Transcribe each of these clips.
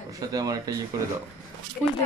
ওর সাথে আমার একটা ইয়ে করে দাও। ফুলবে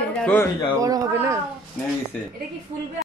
বড় হবে না? নিয়ে গেছে এটা কি ফুলবে